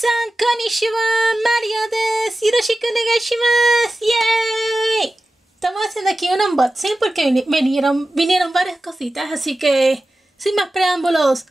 Minasan konnichiwa, Mario des, Yoroshiku onegaishimasu, yay. Estamos haciendo aquí un unboxing porque vini- vinieron, vinieron varias cositas, así que sin más preámbulos,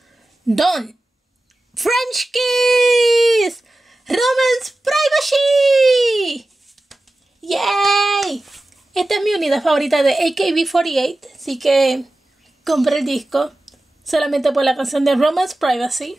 Don French Kiss Romance Privacy. ¡Yay! Esta es mi unidad favorita de AKB48, así que compré el disco solamente por la canción de Romance Privacy.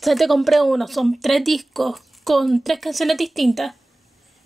Solamente compré uno, son tres discos con tres canciones distintas.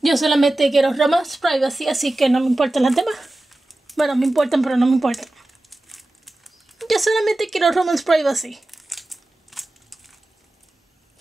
Yo solamente quiero Romance Privacy, así que no me importan las demás. Bueno, me importan, pero no me importan. Yo solamente quiero Romance Privacy.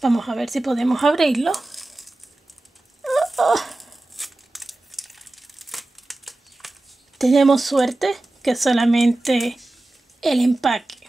Vamos a ver si podemos abrirlo. Oh, oh. Tenemos suerte que solamente el empaque.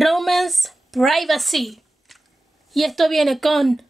Romance Privacy. Y esto viene con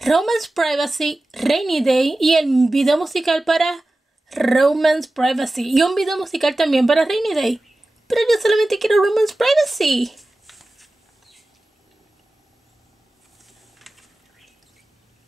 Romance Privacy, Rainy Day y el video musical para Romance Privacy. Y un video musical también para Rainy Day. Pero yo solamente quiero Romance Privacy.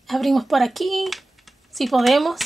Abrimos por aquí, si podemos.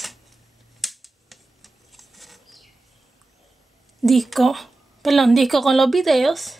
Disco, perdón, disco con los videos.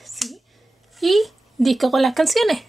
Y disco con las canciones.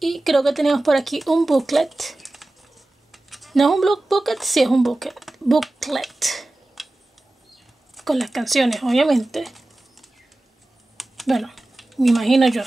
Y creo que tenemos por aquí un booklet. ¿No es un book- booklet? Sí, es un booklet. Booklet. Con las canciones, obviamente. Bueno, me imagino yo.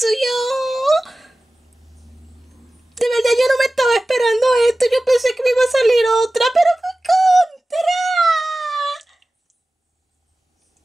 Katsuyo. De verdad yo no me estaba esperando esto. Yo pensé que me iba a salir otra, pero fue contra.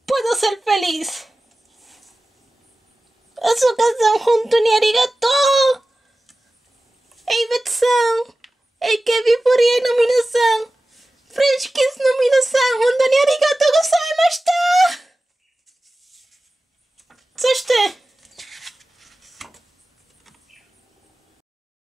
Puedo ser feliz. Azuka-san junto ni arigato.